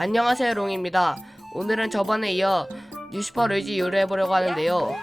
안녕하세요 롱입니다. 오늘은 저번에 이어 뉴슈퍼 루이지 요를 해보려고 하는데요.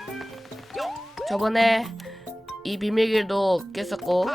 저번에 이 비밀길도 깼었고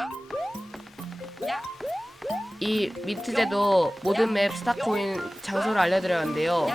이 민트제도 모든 맵 스타코인 장소를 알려드렸는데요.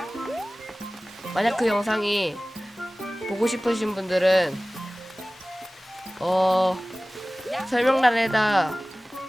만약 그 영상이 보고 싶으신 분들은 어 설명란에다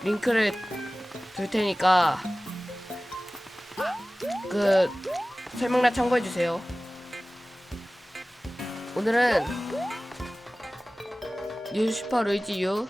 링크를 둘 테니까 그 설명란 참고해 주세요. 오늘은 뉴 슈퍼 루이지 U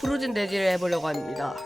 프로즌 데지를 해보려고 합니다.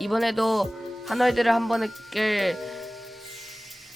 이번에도 하너이드를 한 번에 깰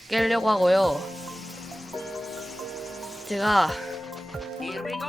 깨려고 하고요. 제가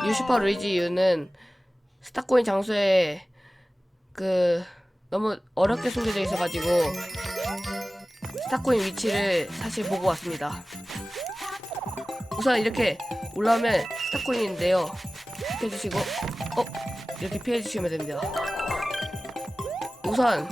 뉴 슈퍼 루이지 U는 스타코인 장소에 그 너무 어렵게 숨겨져 있어가지고 스타코인 위치를 사실 보고 왔습니다. 우선 이렇게 올라오면 스타코인인데요. 피해주시고 어 이렇게 피해주시면 됩니다. 우선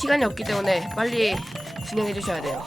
시간이 없기 때문에 빨리 진행해 주셔야 돼요.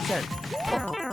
우선 어? 어,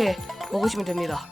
이렇게 먹으시면 됩니다.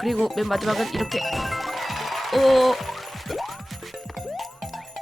그리고 맨 마지막은 이렇게 어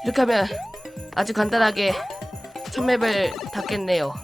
이렇게 하면 아주 간단하게 천맵을 닫겠네요.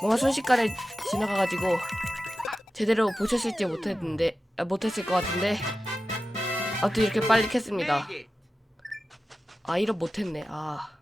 뭔가 순식간에 지나가가지고 제대로 보셨을지 못했는데 아, 못했을 것 같은데 아무튼 이렇게 빨리 캤습니다. 아 이런 못했네. 아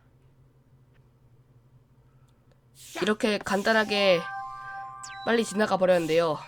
이렇게 간단하게 빨리 지나가 버렸는데요.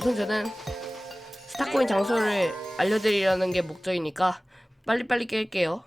우선 저는 스타코인 장소를 알려드리려는 게 목적이니까 빨리빨리 깰게요.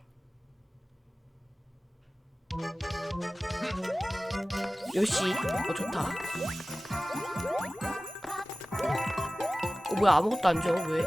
요시, 어 좋다. 어 뭐야 아무것도 안 줘? 왜?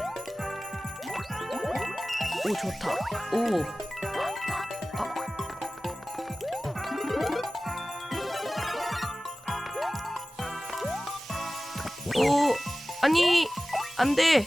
오 좋다. 오. 아. 오 아니 안돼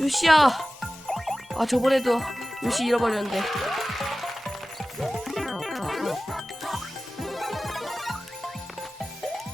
요시야 아 저번에도 요시 잃어버렸는데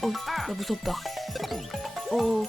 어 나 무섭다 오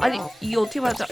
아니 이게 어떻게 맞아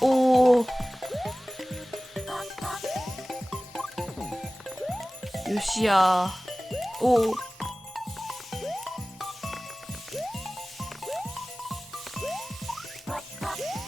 오 요시야 오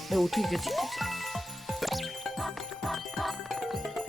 내가 어떻게 이겼지?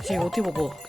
쟤 어떻게 먹어?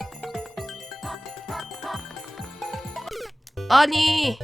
아니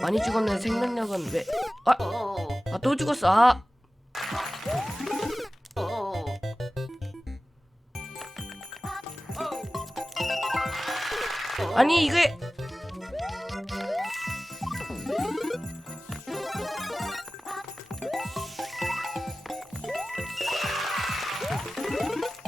많이 죽었는 생명력은 왜? 아, 아 또 죽었어. 아. 아니 이게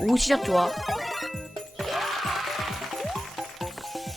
오 시작 좋아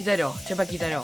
기다려. 제발 기다려.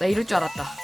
나 이럴 줄 알았다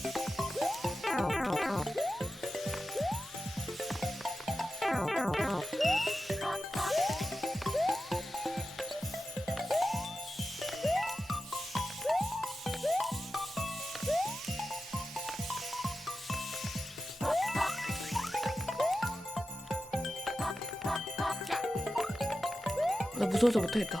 나 무서워서 못하겠다.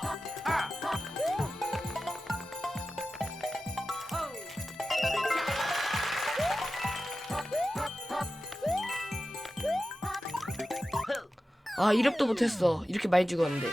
아 이력도 못했어. 이렇게 많이 죽었는데.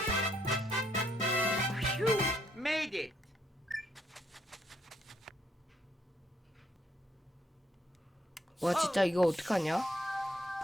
와 진짜 이거 어떡하냐?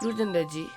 그럴 땐 되지.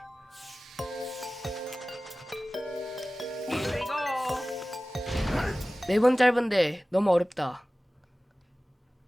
매번 짧은데 너무 어렵다.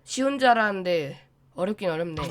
쉬운 줄 알았는데 어렵긴 어렵네.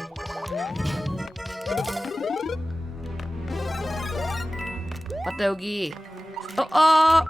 맞다 여기. 어, 어!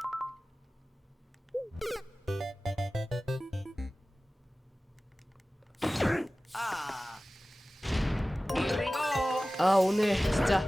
아 오늘 진짜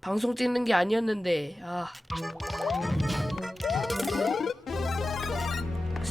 방송 찍는 게 아니었는데 아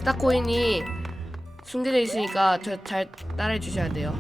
스타코인이 숨겨져 있으니까 저 잘 따라해 주셔야 돼요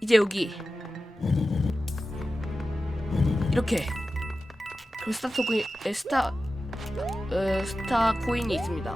이제 여기 이렇게 그럼 스타 토크인 에, 스타 어, 스타 코인이 있습니다.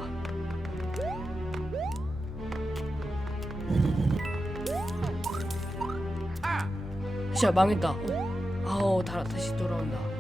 진짜 망했다. 어. 아우 다 다시 돌아온다.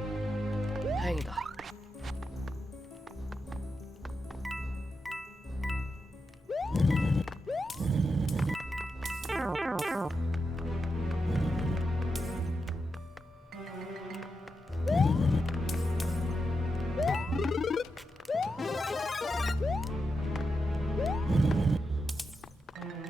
다행이다.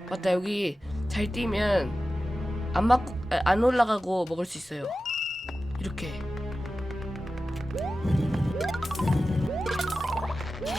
맞다 여기 잘 뛰면 안 맞고 아, 안 올라가고 먹을 수 있어요. 이렇게.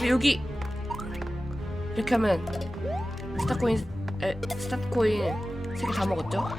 그리고 여기 이렇게 하면 스타코인 에, 스타코인 세 개 다 먹었죠?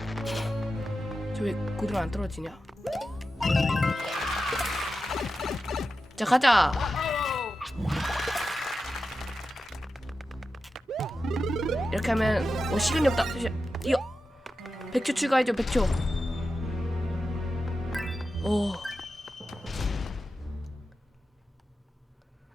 저 왜 고등 안 떨어지냐? 자 가자. 이렇게 하면 어 시간이 없다. 이거 100초 추가해줘 100초. 오.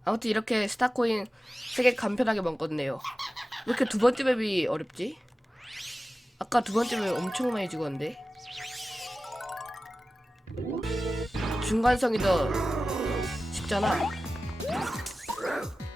아무튼 이렇게 스타코인 3개 간편하게 먹었네요. 왜 이렇게 두 번째 맵이 어렵지? 아까 두 번째 맵 엄청 많이 죽었는데. 중간성이 더 쉽잖아.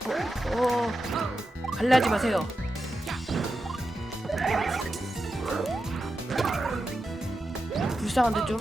어, 어, 갈라지 마세요. 불쌍한데 좀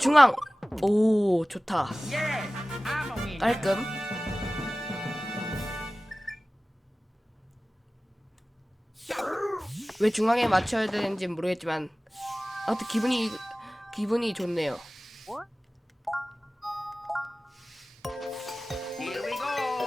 중앙 오 좋다. 깔끔 왜 중앙에 맞춰야 되는지 모르겠지만 아무튼 기분이 기분이 좋네요.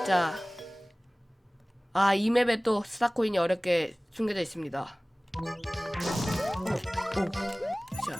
자, 아, 이 맵에 또 스타코인이 어렵게 숨겨져 있습니다. 오, 오. 자,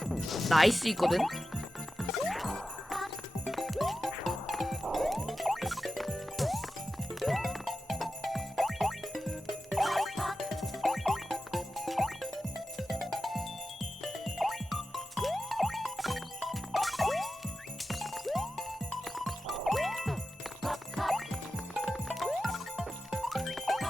나이스 있거든?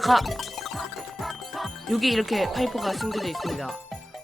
가! 여기 이렇게 파이퍼가 숨겨져 있습니다.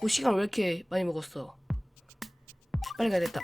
오, 시간 왜 이렇게 많이 먹었어? 빨리 가야겠다.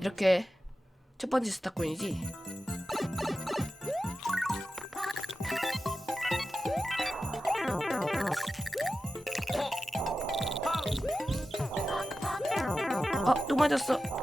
이렇게 첫 번째 스타코인이지? 아, 또 맞았어.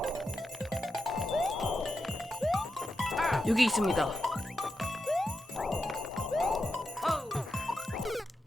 여기 있습니다.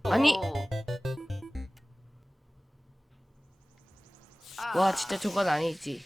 아니. 와, 진짜 저건 아니지.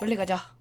빨리 가자.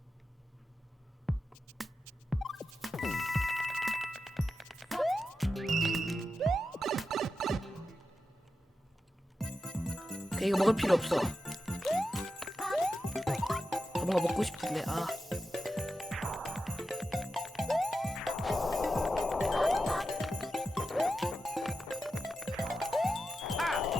이, 이거 먹을 필요 없어. 뭔가 먹고 싶은데 아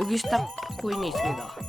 여기 스탑 코인이 있습니다.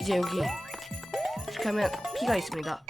이제 여기 이렇게 하면 피가 있습니다.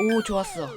오 좋았어.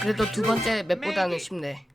그래도 두 번째 맵보다는 쉽네.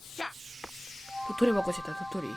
샤. 도토리 먹고 싶다 도토리.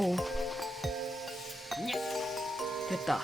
오 냐. 됐다.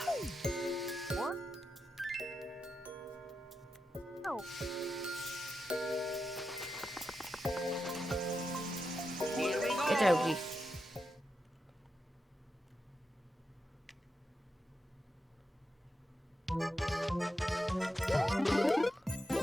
깨자 여기.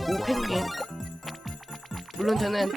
오 펭귄. 물론 저는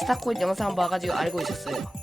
스타코인 영상 봐가지고 알고 있었어요.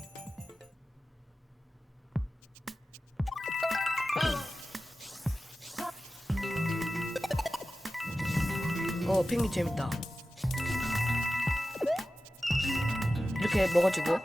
어 펭귄 재밌다. 이렇게 먹어주고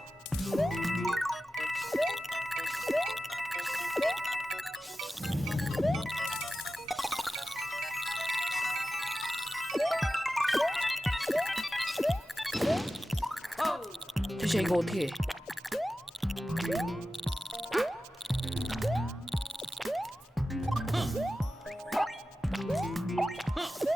대체 이거 어떻게 해?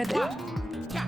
타야 돼 자.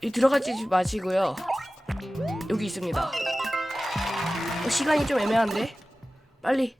이 들어가지 마시고요. 여기 있습니다. 어, 시간이 좀 애매한데? 빨리.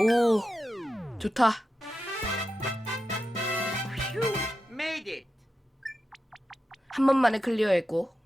오 좋다. 한 번만에 클리어했고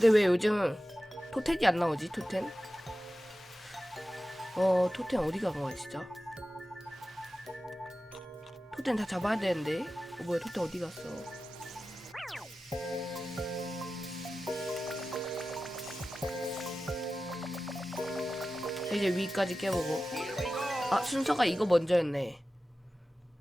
근데 왜 요즘 토텐이 안 나오지 토텐? 어 토텐 어디 간 거야 진짜? 토텐 다 잡아야 되는데 어, 뭐야 토텐 어디 갔어? 자, 이제 위까지 깨보고. 아 순서가 이거 먼저였네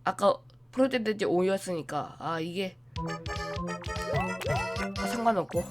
아까 프로테드지 5였으니까 아 이게 아, 상관없고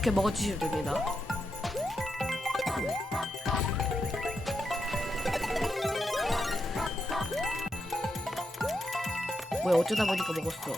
이렇게 먹어주시면 됩니다. 뭐야 어쩌다 보니까 먹었어.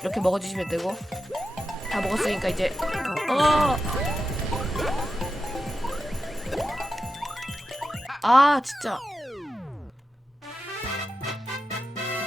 이렇게 먹어주시면 되고 다 먹었으니까 이제 어. 아 진짜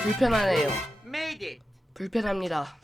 불편하네요. Made it. 불편합니다.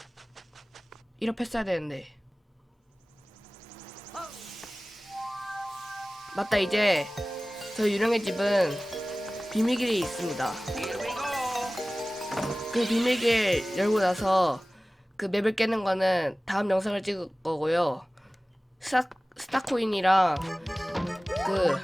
이렇게 했어야 되는데. 맞다 이제 저 유령의 집은 비밀길이 있습니다. Here we go. 그 비밀길 열고 나서 그그 맵을 깨는 거는 다음 영상을 찍을 거고요. 스타, 스타코인이랑 그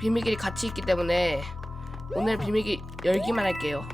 비밀길이 같이 있기 때문에 오늘 비밀길 열기만 할게요.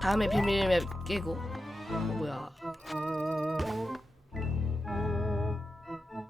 다음에 비밀 맵 깨고 어, 뭐야?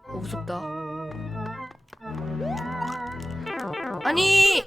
어, 무섭다. 아니!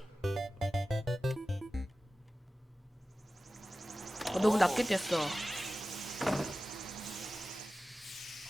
어, 너무 낮게 뛰었어.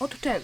어, 토템.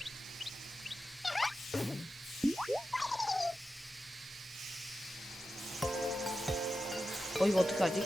어, 이거 어떡하지?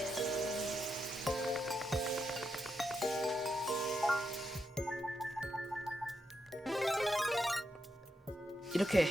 이렇게.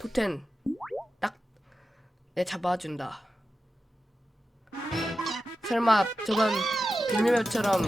토텐 딱내 잡아준다. 설마 저번 비밀맵처럼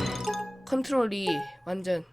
컨트롤이 완전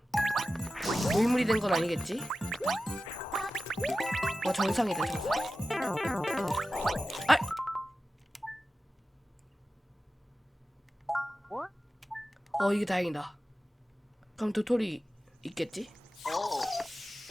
무인물이 된 건 아니겠지? 어 정상이다 정상. 어 이게 다행이다. 그럼 도토리 있겠지? Oh,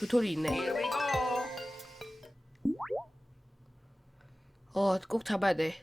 도토리 있네. here we go. 어, 꼭 잡아야 돼.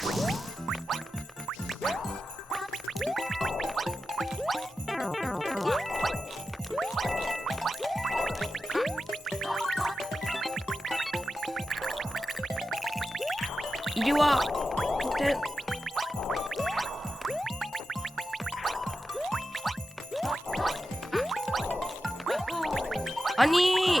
아니.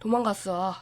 도망갔어.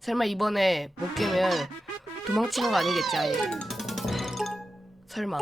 설마 이번에 못 깨면 도망치는 거 아니겠지 아예. 설마.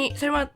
아니 설마. 헉,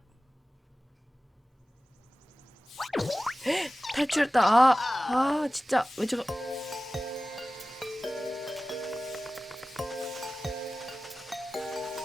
탈출했다. 아, 아 진짜. 왜 저거.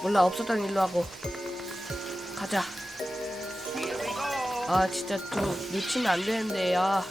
몰라 없었던 일로 하고. 가자. 아 진짜 저 놓치면 안 되는데 야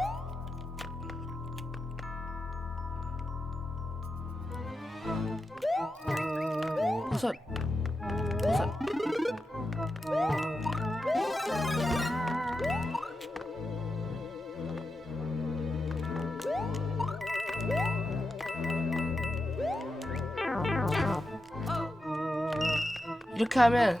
이렇게 하면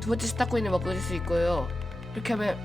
두 번째 스타코인을 먹을 수 있고요. 이렇게 하면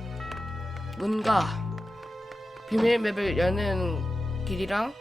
문과 비밀 맵을 여는 길이랑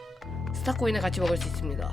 스타코인을 같이 먹을 수 있습니다.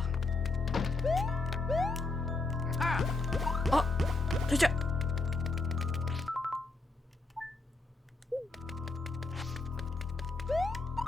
어, 도착.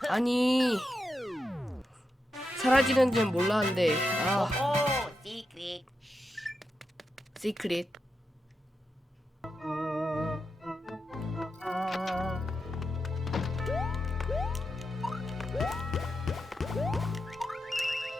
아니 사라지는 줄 몰랐는데 아. 시크릿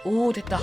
오 됐다.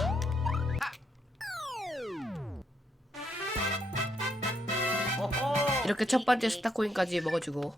이렇게 첫 번째. 스타코인까지 먹어주고.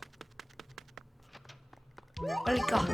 빨리 까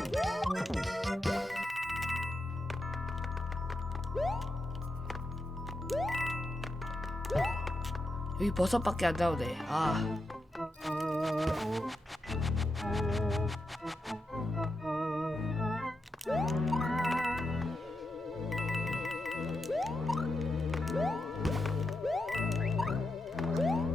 여기 버섯밖에 안 나오네. 아.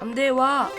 안돼 와.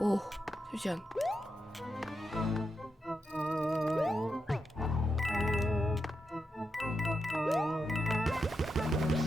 오, 잠시만.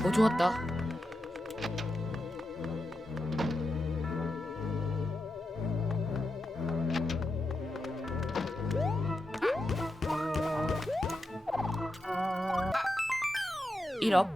오, 좋았다. 일업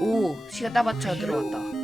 오, 시간 따맞춰 들어왔다.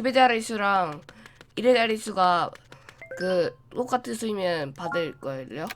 십의 자릿수랑 일의 자릿수가 그 똑같은 수이면 받을 거예요.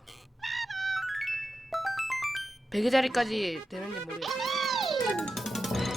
100의 자리까지 되는지 모르겠어.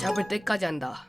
잡을 때까지 한다.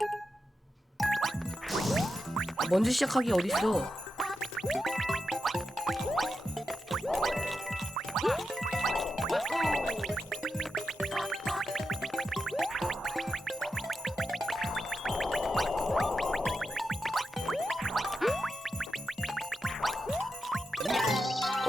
아, 먼저 시작하기 어딨어?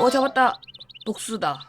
어 잡았다. 독수다.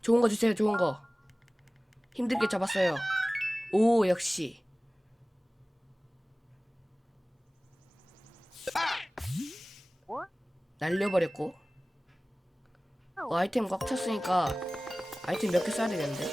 좋은 거 주세요. 좋은 거. 힘들게 잡았어요. 오 역시. 날려버렸고. 어, 아이템 꽉 찼으니까 아이템 몇 개 써야 되겠는데.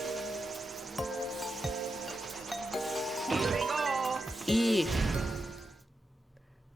이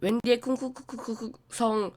웬디의 쿵쿵쿵쿵쿵 성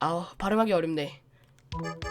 아, 발음하기 어렵네.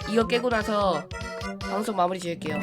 이거 깨고 나서 방송 마무리 지을게요.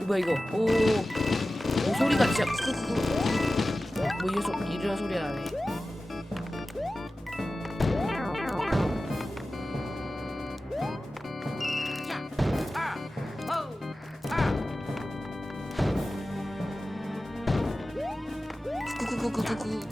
이 뭐야 이거? 오, 오 소리가 진짜 쿵쿵쿵. 뭐 이런 소 이런 소리가 나네.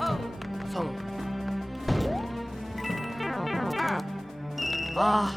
Oh. 성. 아.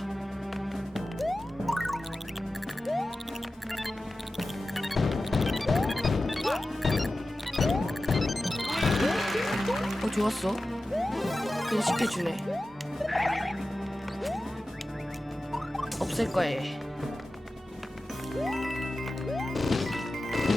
어 좋았어. 그냥 쉽게 주네. 거에.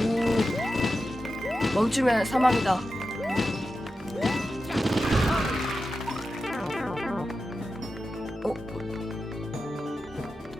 오. 멈추면 사망이다.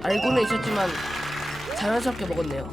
알고는 있었지만 자연스럽게 먹었네요.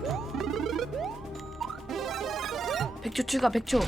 100초 추가 100초.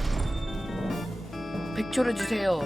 100초를 주세요.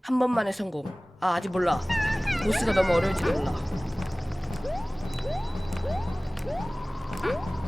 한 번만에 성공. 아 아직 몰라. 보스가 너무 어려울지도 몰라.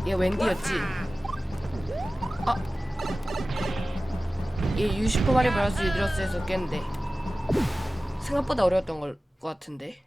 얘 웬디였지? 아. 얘 유슈퍼 마리 브라스 유드러스에서 깼는데 생각보다 어려웠던 걸 것 같은데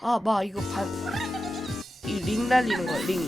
아 마 이거 반 이 링 날리는 거야 링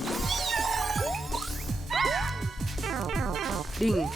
링.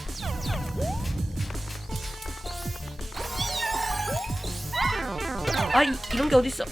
아 이, 이런 게 어딨어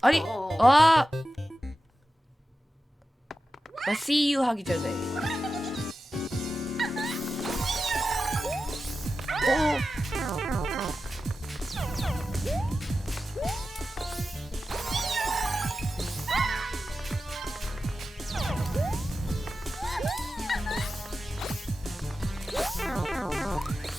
아니 아. 나 see you 하기 전에. 오.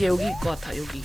이제 여기일 것 같아 여기.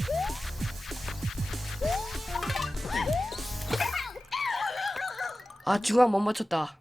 아 중앙 못 맞췄다.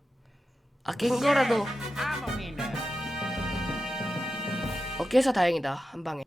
아 깬 거라도. 어 깨서 다행이다 한 방에.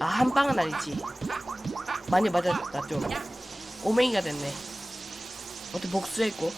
아 한 방은 아니지. 많이 맞았다 좀. 오맹이가 됐네. 어떻게 복수했고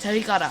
잘 가라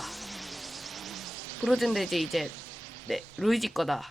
프로즌 돼지 이제 네 루이지 거다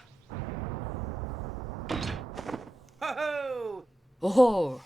호호. 오호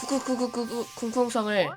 쿠쿠쿠쿠쿠 쿵쿵성을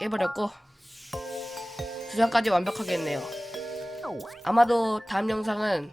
깨버렸고 두 장까지 완벽하게 했네요. 아마도 다음 영상은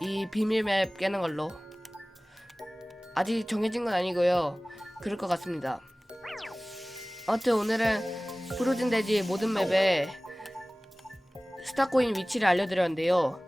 이 비밀맵 깨는 걸로 아직 정해진 건 아니고요. 그럴 것 같습니다. 아무튼 오늘은 프로즌 돼지 모든 맵에 스타코인 위치를 알려드렸는데요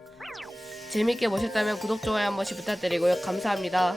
재밌게 보셨다면 구독, 좋아요 한 번씩 부탁드리고요. 감사합니다.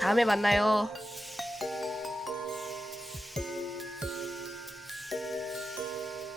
다음에 만나요.